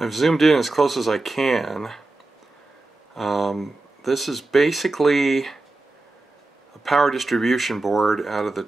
I've zoomed in as close as I can. Um, this is basically a power distribution board out of the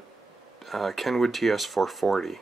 uh, Kenwood TS440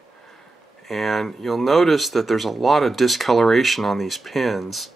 and you'll notice that there's a lot of discoloration on these pins.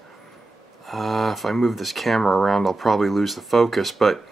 Uh, if I move this camera around I'll probably lose the focus but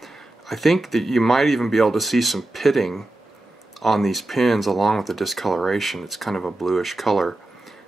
I think that you might even be able to see some pitting on these pins along with the discoloration. It's kind of a bluish color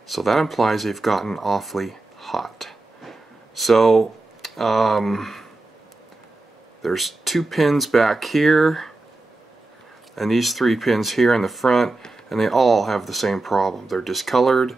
so that implies they've gotten awfully hot so um, there's two pins back here and these three pins here in the front and they all have the same problem. They're discolored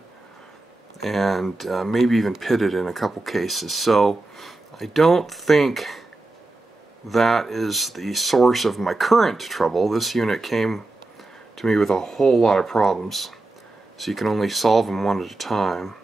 and uh, maybe even pitted in a couple cases. So I don't think that is the source of my current trouble. This unit came to me with a whole lot of problems. So you can only solve them one at a time.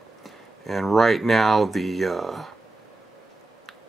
And right now the uh,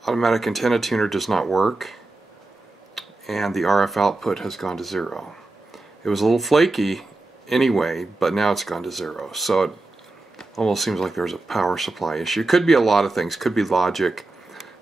automatic antenna tuner does not work and the RF output has gone to zero. It was a little flaky anyway, but now it's gone to zero. So it almost seems like there's a power supply issue. Could be a lot of things, could be logic,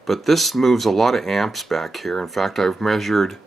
but this moves a lot of amps back here. In fact, I've measured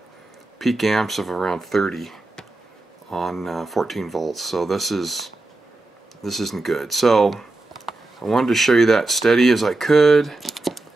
peak amps of around 30 on uh, 14 volts. So this is this isn't good. So I wanted to show you that steady as I could.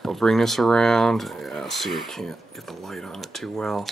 I'll bring this around. Yeah, see, I can't get the light on it too well.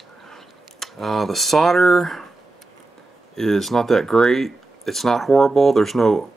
Uh, the solder is not that great. It's not horrible. There's no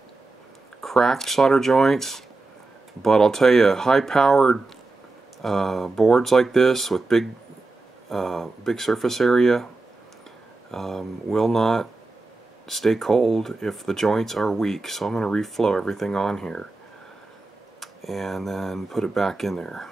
cracked solder joints. But I'll tell you, high-powered uh, boards like this with big, uh, big surface area um, will not stay cold if the joints are weak. So I'm going to reflow everything on here and then put it back in there.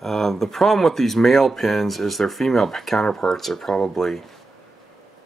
Uh, the problem with these male pins is their female counterparts are probably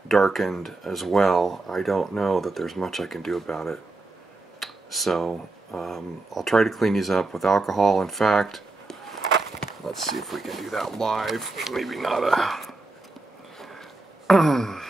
darkened as well. I don't know that there's much I can do about it. So um, I'll try to clean these up with alcohol. In fact, let's see if we can do that live. Maybe not a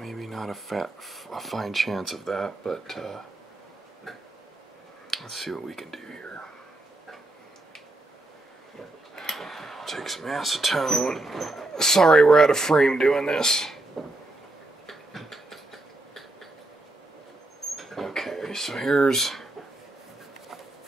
maybe not a fat a fine chance of that, but uh, let's see what we can do here. Take some acetone. Sorry we're out of frame doing this. Okay, so here's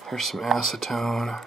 here's some acetone.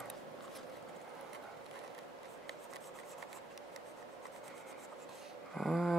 Uh,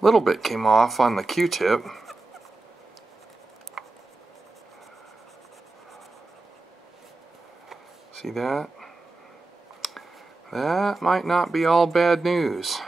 little bit came off on the Q-tip. See that? That might not be all bad news.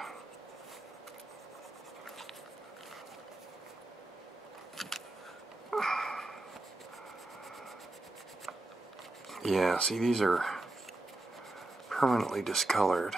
Yeah, see these are permanently discolored.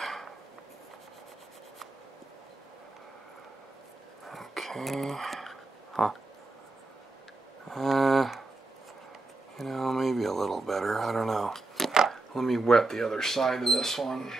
Huh. Uh, you know, maybe a little better. I don't know. Let me wet the other side of this one.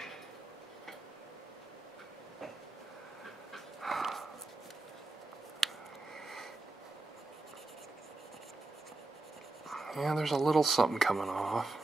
Yeah, there's a little something coming off.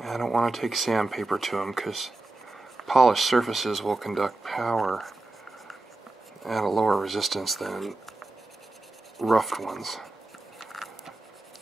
I don't want to take sandpaper to them because polished surfaces will conduct power at a lower resistance than roughed ones.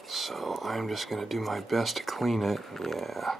So I'm just going to do my best to clean it. Yeah,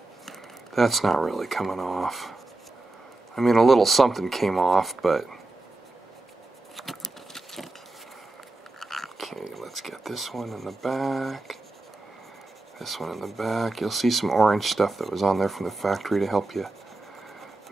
that's not really coming off. I mean, a little something came off, but... Okay, let's get this one in the back. This one in the back. You'll see some orange stuff that was on there from the factory to help you.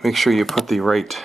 Make sure you put the right,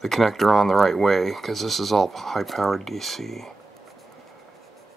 the connector on the right way, because this is all high-powered DC.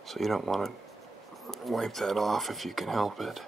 So you don't want to wipe that off if you can help it.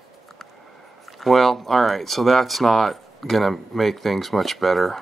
Well, alright, so that's not to make things much better.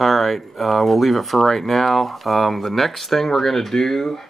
Alright, uh, we'll leave it for right now. Um, the next thing we're to do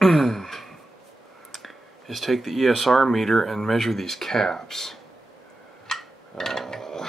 is take the ESR meter and measure these caps. Uh,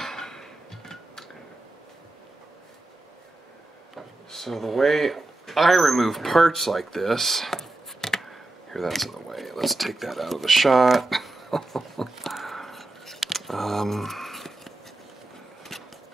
so the way I parts like this, here that's in the way, let's take that out of the shot. um,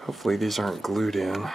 hopefully these aren't glued in.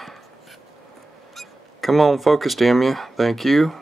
Come on, focus, damn you. Thank you.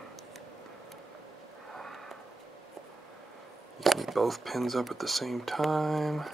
Need both pins up at the same time.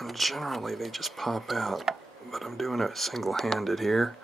And generally they just pop out, but I'm doing it single-handed here.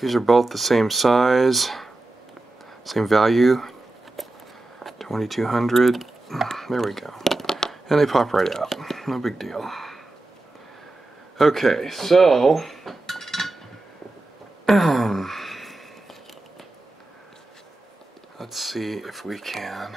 These are both the same size, same value, 2200. There we go. And they pop right out. No big deal. Okay, so let's see if we can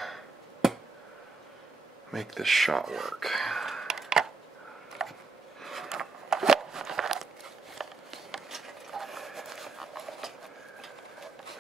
make this shot work.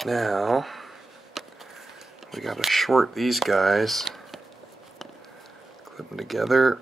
Now, we got to short these guys, clip them together,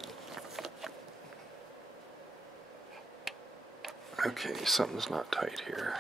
Okay, something's not tight here.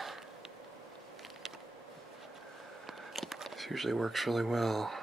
This usually works really well.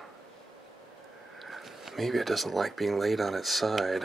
Maybe it doesn't like being laid on its side.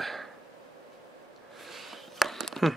Hmm.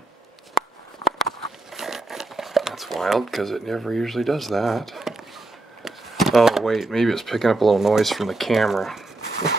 That's wild, because it never usually does that. Oh, wait, maybe it's picking up a little noise from the camera.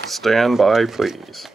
Stand by, please.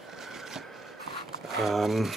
Um,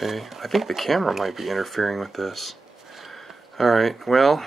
Okay, I think the camera might be interfering with this. Alright, well...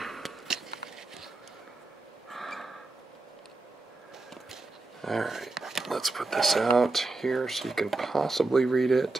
Alright, let's put this out here so you can possibly read it.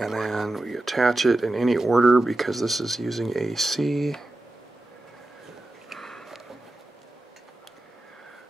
And then we attach it in any order because this is using AC.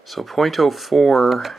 So 0.04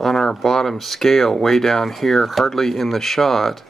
on our bottom scale way down here, hardly in the shot,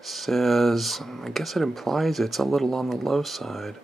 says, I guess it implies it's a little on the low side,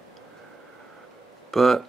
but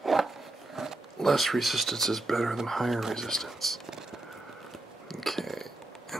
less resistance is better than higher resistance.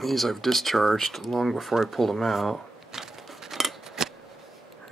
These I've discharged long before I pulled them out.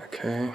Okay.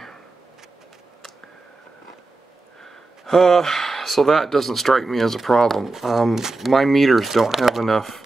Uh, so that doesn't strike me as a problem. Um, my meters don't have enough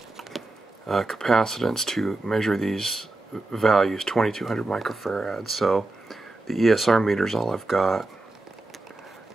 uh, capacitance to measure these values, 2200 microfarads, so the ESR meter is all I've got.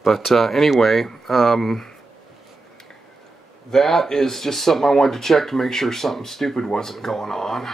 But uh, anyway, um, that is just something I wanted to check to make sure something stupid wasn't going on.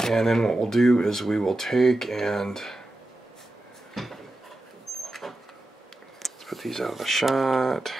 And then what we'll do is we will take and put these out of the shot.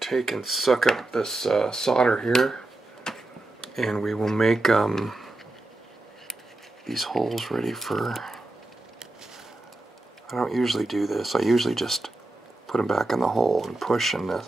Take and suck up this uh, solder here and we will make um, these holes ready for I don't usually do this I usually just put them back in the hole and push and, uh,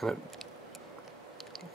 and, it,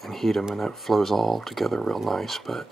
and heat them and it flows all together real nice but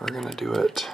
we're gonna do it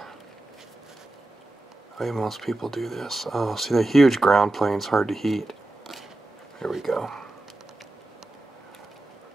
way most people do this. Oh, see the huge ground plane's hard to heat. There we go.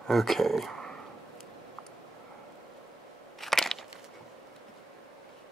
Okay.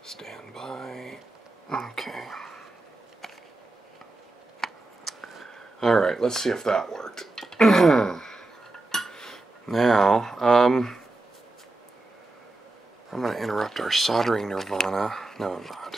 Stand by. Okay. Alright, let's see if that worked. now, um, I'm going to interrupt our soldering nirvana. No, I'm not.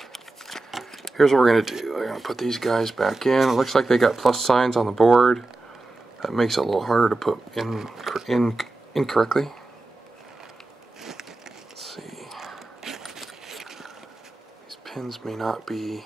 Here's what we're going to do. I'm going to put these guys back in. It looks like they got plus signs on the board. That makes it a little harder to put in, in incorrectly. Let's see. These pins may not be...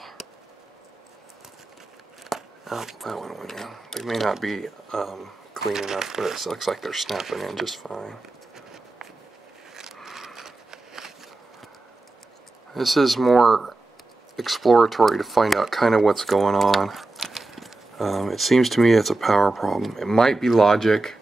That one went in. They may not be um, clean enough, but it looks like they're snapping in just fine. This is more exploratory to find out kind of what's going on. Um, it seems to me it's a power problem. It might be logic,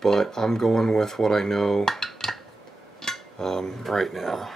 but I'm going with what I know um, right now.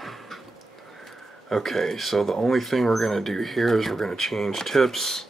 Okay, so the only thing we're going to do here is we're going to change tips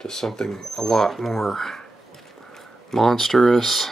to something a lot more monstrous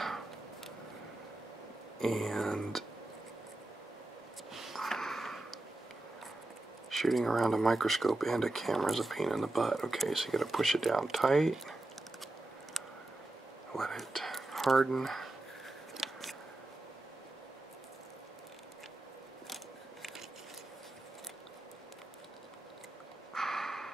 and shooting around a microscope and a camera is a pain in the butt. Okay, so you gotta push it down tight, let it harden.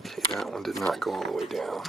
Okay, that one did not go all the way down.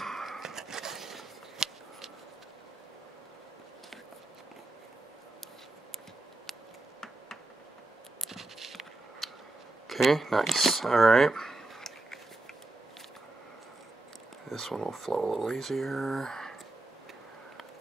Okay, nice. Alright. This one will flow a little easier.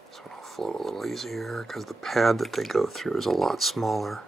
This one will flow a little easier because the pad that they go through is a lot smaller.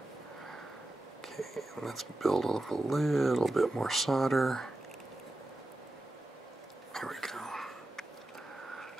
Okay, let's build up a little bit more solder. There we go.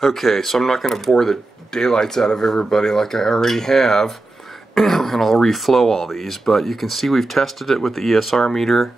Okay, so I'm not going to bore the daylights out of everybody like I already have. and I'll reflow all these, but you can see we've tested it with the ESR meter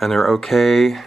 and they're okay.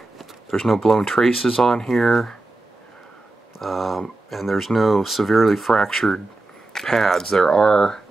There's no blown traces on here. Um, and there's no severely fractured pads. There are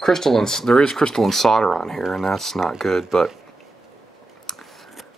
crystalline, there is crystalline solder on here and that's not good, but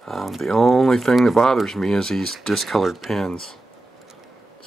um, the only thing that bothers me is these discolored pins.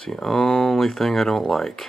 It's the only thing I don't like.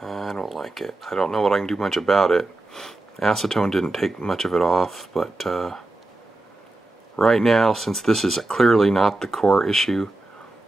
I don't like it. I don't know what I can do much about it. Acetone didn't take much of it off, but uh, right now, since this is clearly not the core issue,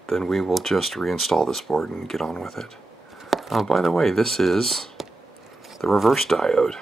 then we will just reinstall this board and get on with it. Uh, by the way, this is the reverse diode.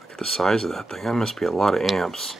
Look at the size of that thing. That must be a lot of amps.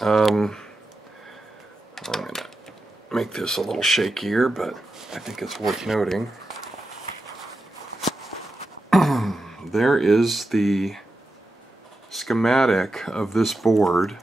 Um, I'm going to make this a little shakier, but I think it's worth noting. there is the schematic of this board.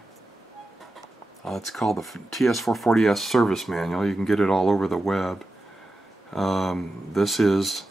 Uh, it's called the TS440S Service Manual. You can get it all over the web. Um, this is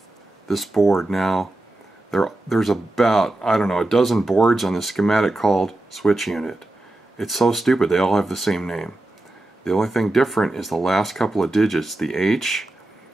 this board. Now, there, there's about, I don't know, a dozen boards on this schematic called switch unit. It's so stupid, they all have the same name. The only thing different is the last couple of digits. The H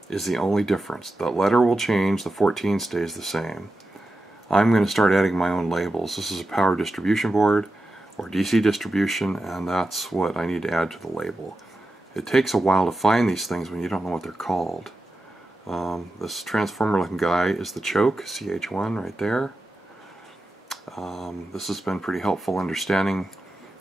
is the only difference. The letter will change, the 14 stays the same. I'm going to start adding my own labels. This is a power distribution board or DC distribution and that's what I need to add to the label. It takes a while to find these things when you don't know what they're called. Um, this transformer looking guy is the choke, CH1 right there. Um, this has been pretty helpful understanding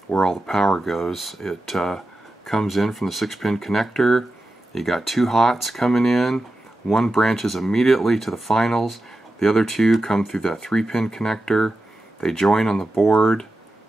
where all the power goes. It uh, comes in from the 6 pin connector. You got two hots coming in. One branches immediately to the finals the other two come through that 3-pin connector. They join on the board.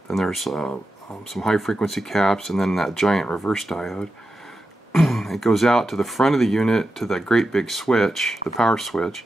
Then there's uh, um, some high frequency caps and then that giant reverse diode. it goes out to the front of the unit to that great big switch, the power switch.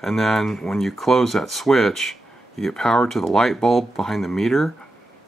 And then when you close that switch, you get power to the light bulb behind the meter.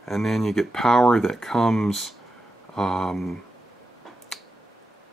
And then you get power that comes, um,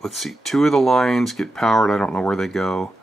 let's see, two of the lines get powered. I don't know where they go.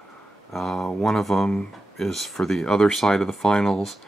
Uh, one of them is for the other side of the finals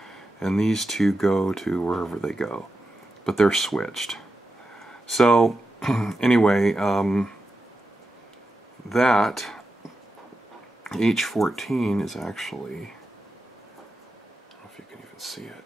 and these two go to wherever they go but they're switched so anyway um, that H14 is actually I don't know if you can even see it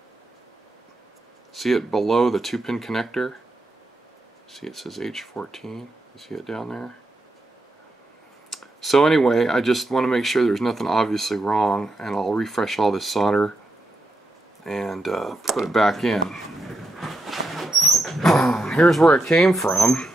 see it below the two pin connector see it says H14 you see it down there so anyway, I just want to make sure there's nothing obviously wrong and I'll refresh all this solder and uh, put it back in. Here's where it came from.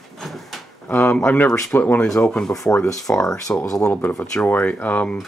Um, I've never split one of these open before this far, so it was a little bit of a joy. Um,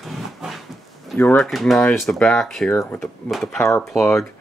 you'll recognize the back here with the, with the power plug.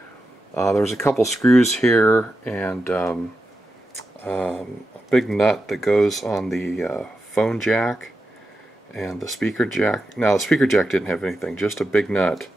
Uh, there's a couple screws here and um, um a big nut that goes on the uh, phone jack and the speaker jack. Now the speaker jack didn't have anything, just a big nut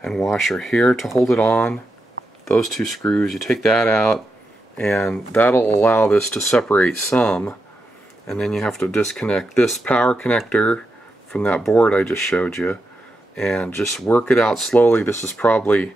and washer here to hold it on. Those two screws, you take that out and that'll allow this to separate some and then you have to disconnect this power connector from that board I just showed you and just work it out slowly. This is probably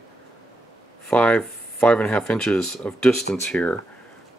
five five and a half inches of distance here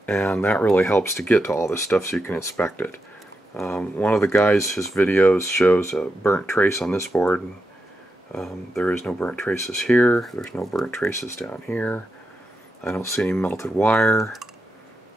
and that really helps to get to all this stuff so you can inspect it. Um, one of the guys, his videos shows a burnt trace on this board. Um, there is no burnt traces here. There's no burnt traces down here. I don't see any melted wire.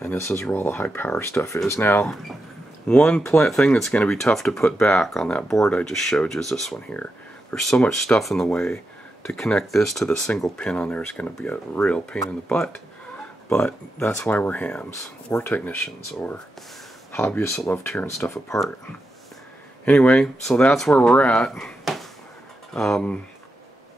And this is where all the high power stuff is. Now, one plant thing that's going to be tough to put back on that board I just showed you is this one here. There's so much stuff in the way to connect this to the single pin on there is going to be a real pain in the butt. But that's why we're hams, or technicians, or hobbyists that love tearing stuff apart. Anyway, so that's where we're at. Um,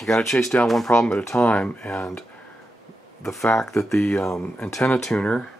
you got to chase down one problem at a time, and the fact that the um, antenna tuner,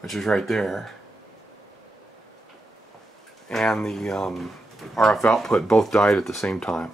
which is right there, and the um, RF output both died at the same time.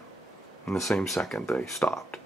In the same second they stopped.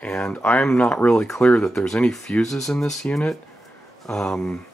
And I'm not really clear that there's any fuses in this unit. Um,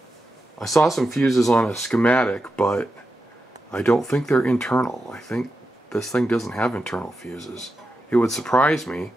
I saw some fuses on a schematic, but I don't think they're internal. I think this thing doesn't have internal fuses. It would surprise me,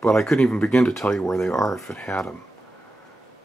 but I couldn't even begin to tell you where they are if it had them.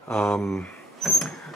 Um,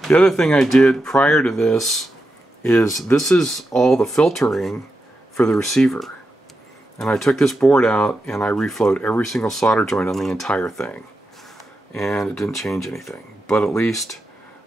the other thing I did prior to this is this is all the filtering for the receiver. And I took this board out and I reflowed every single solder joint on the entire thing. And it didn't change anything. But at least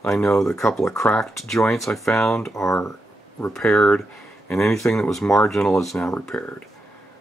I know the couple of cracked joints I found are repaired and anything that was marginal is now repaired.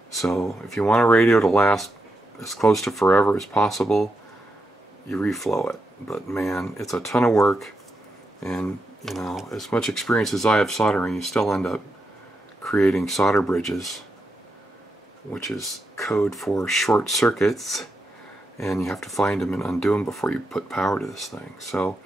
So if you want a radio to last as close to forever as possible, you reflow it. But man, it's a ton of work and you know, as much experience as I have soldering, you still end up creating solder bridges, which is code for short circuits, and you have to find them and undo them before you put power to this thing. So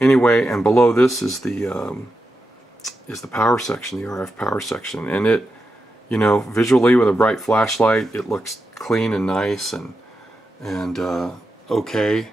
anyway, and below this is the um, is the power section, the RF power section, and it, you know, visually with a bright flashlight, it looks clean and nice and and uh, okay.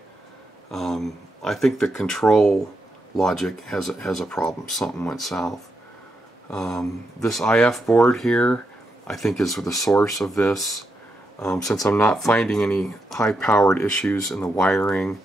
Um, I think the control logic has a, has a problem. Something went south. Um, this IF board here, I think is the source of this. Um, since I'm not finding any high-powered issues in the wiring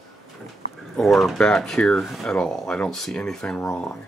or back here at all. I don't see anything wrong.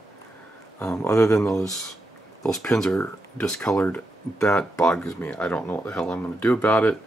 Um, other than those those pins are discolored, that bugs me. I don't know what the hell I'm going to do about it.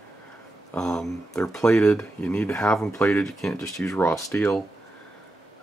Um, they're plated. You need to have them plated. You can't just use raw steel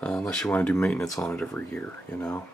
uh, unless you want to do maintenance on it every year, you know.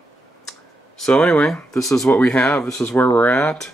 So anyway, this is what we have. This is where we're at.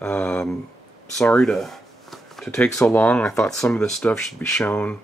Um, sorry to to take so long. I thought some of this stuff should be shown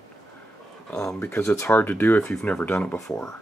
um, because it's hard to do if you've never done it before.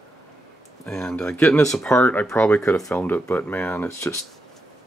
And uh, getting this apart, I probably could have filmed it, but man, it's just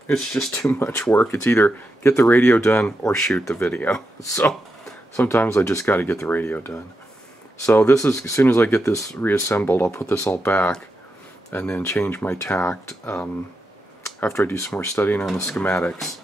it's just too much work. It's either get the radio done or shoot the video. So sometimes I just got to get the radio done. So this is as soon as I get this reassembled, I'll put this all back and then change my tact um, after I do some more studying on the schematics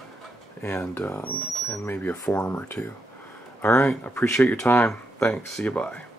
and um, and maybe a form or two. All right, appreciate your time. Thanks. See you. Bye.